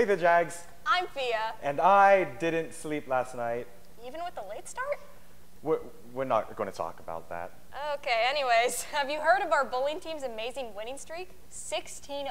Hey the Jags. I'm Phia. And I didn't sleep last night. Even with the late start? We're, we're not going to talk about that. Okay, anyways, have you heard of our bowling team's amazing winning streak? 16-0.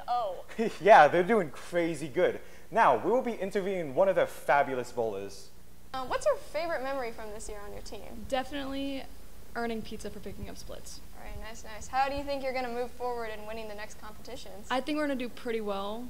yeah, they're doing crazy good. Now, we will be interviewing one of their fabulous bowlers. Uh, what's your favorite memory from this year on your team? Definitely earning pizza for picking up splits. All right, nice, nice. How do you think you're going to move forward in winning the next competitions? I think we're going to do pretty well,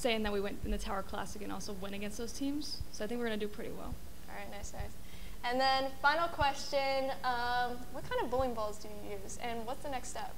saying that we went in the Tower Classic and also win against those teams. So I think we're going to do pretty well. All right, nice, nice. And then final question, um, what kind of bowling balls do you use and what's the next step?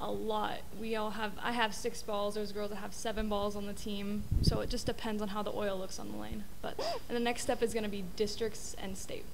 A lot. We all have, I have six balls. There's girls that have seven balls on the team. So it just depends on how the oil looks on the lane. But and the next step is going to be districts and state.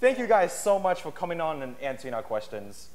Thank you guys so much for coming on and answering our questions.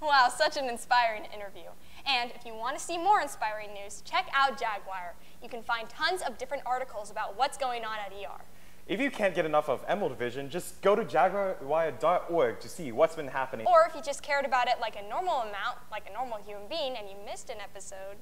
Wow, such an inspiring interview. And if you want to see more inspiring news, check out JagWire. You can find tons of different articles about what's going on at ER. If you can't get enough of Emerald Vision, just go to JagWire.org to see what's been happening. Or if you just cared about it like a normal amount, like a normal human being, and you missed an episode.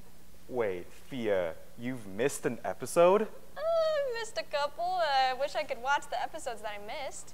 Wait, Phia, you've missed an episode? Uh, missed a couple. I uh, wish I could watch the episodes that I missed.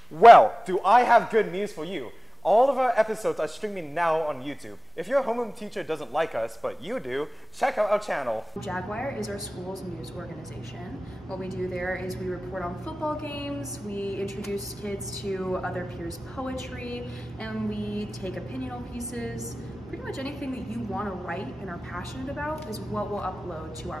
Well, do I have good news for you. All of our episodes are streaming now on YouTube. If your homeroom teacher doesn't like us, but you do, check out our channel. JagWire is our school's news organization. What we do there is we report on football games, we introduce kids to other peers' poetry, and we take opinional pieces. Pretty much anything that you want to write and are passionate about is what we'll upload to our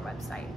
website.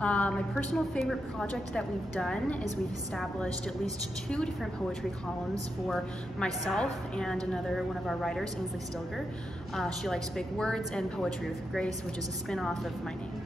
Uh, my personal favorite project that we've done is we've established at least two different poetry columns for myself and another one of our writers, Ainsley Stilger. Uh, she likes big words and poetry with grace, which is a spin-off of my name.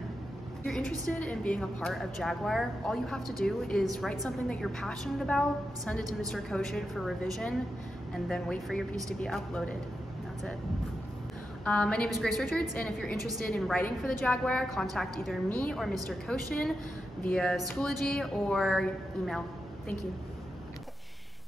If you're interested in being a part of JagWire, all you have to do is write something that you're passionate about, send it to Mr. Koshin for revision, and then wait for your piece to be uploaded. That's it. Um, my name is Grace Richards, and if you're interested in writing for the JagWire, contact either me or Mr. Koshin via Schoology or email. Thank you.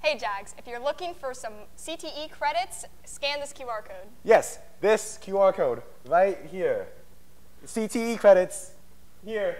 Hey Jags, if you're looking for some CTE credits, scan this QR code. Yes, this QR code right here. CTE credits here.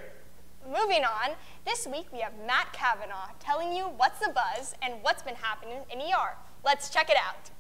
Moving on, this week we have Matt Cavanaugh telling you what's the buzz and what's been happening in ER. Let's check it out.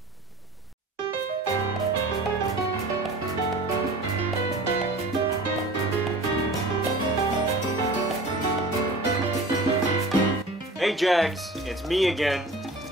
Hey Jags, it's me again.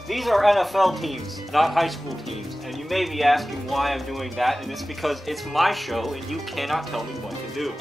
These are NFL teams, not high school teams, and you may be asking why I'm doing that, and it's because it's my show and you cannot tell me what to do.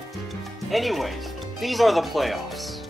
Anyways, these are the playoffs.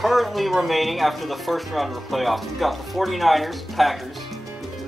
Currently remaining after the first round of the playoffs, we've got the 49ers, Packers,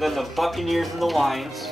then the Buccaneers and the Lions,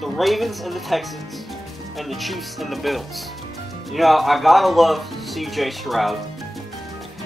the Ravens and the Texans, and the Chiefs and the Bills. You know, I gotta love CJ Stroud,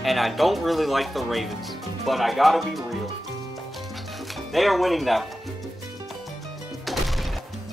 and I don't really like the Ravens but I gotta be real. They are winning that one.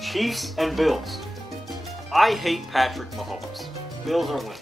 Chiefs and Bills. I hate Patrick Mahomes. Bills are winning.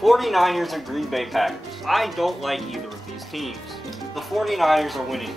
49ers and Green Bay Packers. I don't like either of these teams. The 49ers are winning.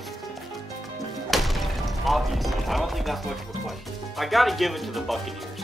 Obviously, I don't think that's much of a question. I gotta give it to the Buccaneers.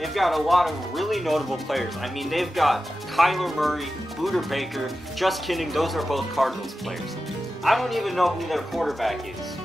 They've got a lot of really notable players. I mean, they've got Kyler Murray, Budda Baker. Just kidding, those are both Cardinals players. I don't even know who their quarterback is.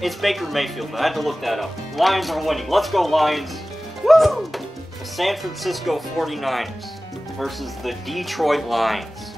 It's Baker Mayfield, but I had to look that up. Lions are winning. Let's go, Lions. Woo! The San Francisco 49ers versus the Detroit Lions.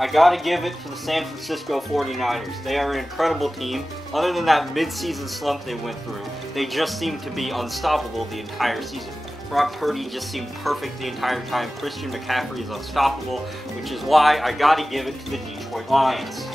I gotta give it to the San Francisco 49ers. They are an incredible team. Other than that mid-season slump they went through, they just seem to be unstoppable the entire season. Brock Purdy just seemed perfect the entire time. Christian McCaffrey is unstoppable, which is why I got to give it to the Detroit Lions.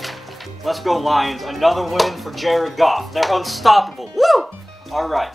Let's go Lions. Another win for Jared Goff. They're unstoppable. Woo! All right.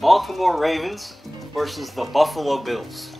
Baltimore Ravens versus the Buffalo Bills.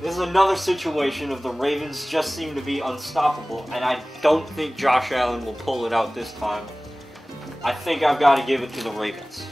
This is another situation of the Ravens just seem to be unstoppable, and I don't think Josh Allen will pull it out this time. I think I've got to give it to the Ravens.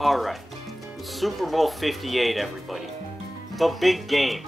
All right. Super Bowl 58, everybody. The big game.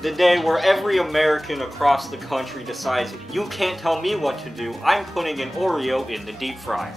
The day where every American across the country decides, you can't tell me what to do, I'm putting an Oreo in the deep fryer.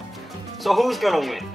So who's gonna win?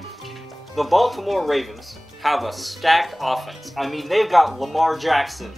The Baltimore Ravens have a stacked offense. I mean, they've got Lamar Jackson,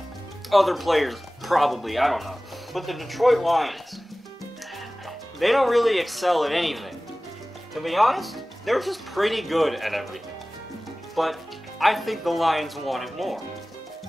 other players, probably, I don't know. But the Detroit Lions, they don't really excel at anything. To be honest, they're just pretty good at everything. But I think the Lions want it more.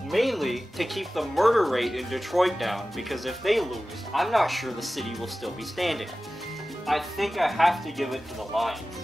Mainly to keep the murder rate in Detroit down, because if they lose, I'm not sure the city will still be standing. I think I have to give it to the Lions.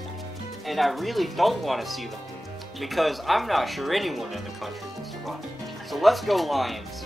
And I really don't want to see them lose, because I'm not sure anyone in the country will survive. So let's go Lions.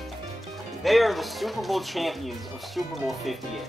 They are the Super Bowl champions of Super Bowl 58.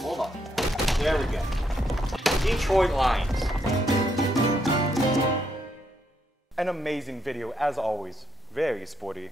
Hold on. There we go. Detroit Lions. An amazing video, as always. Very sporty.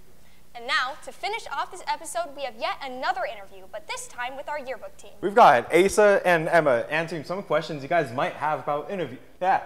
And now, to finish off this episode, we have yet another interview, but this time with our yearbook team. We've got Asa and Emma answering some questions you guys might have about interview. Yeah.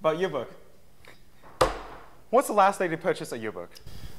About yearbook. What's the last day to purchase a yearbook?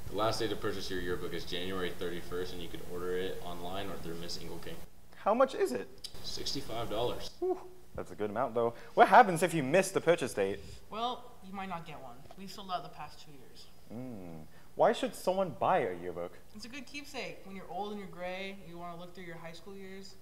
The last day to purchase your yearbook is January 31st, and you can order it online or through Miss Ingle King. How much is it? $65. Whew, that's a good amount, though. What happens if you miss the purchase date? Well, you might not get one. We've sold out the past two years. Mm. Why should someone buy a yearbook? It's a good keepsake. When you're old and you're gray, you want to look through your high school years,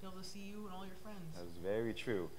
be able to see you and all your friends. That's very true.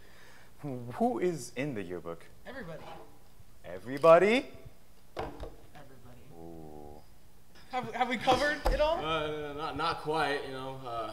Who is in the yearbook? Everybody. Everybody? Everybody. Ooh. Have, have we covered it all? Uh, not, not quite, you know, uh,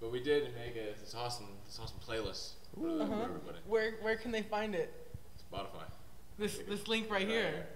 but we did make a, this awesome, this awesome playlist for, Uh-huh. everybody. Where, where can they find it? Spotify. This, this link right Right here. here.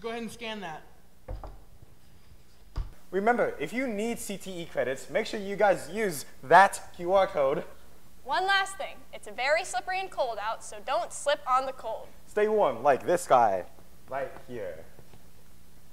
Go ahead and scan that. Remember, if you need CTE credits, make sure you guys use that QR code. One last thing it's very slippery and cold out, so don't slip on the cold. Stay warm, like this guy, right here.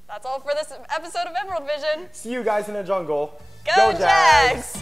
That's all for this episode of Emerald Vision. See you guys in the jungle. Go, Jags!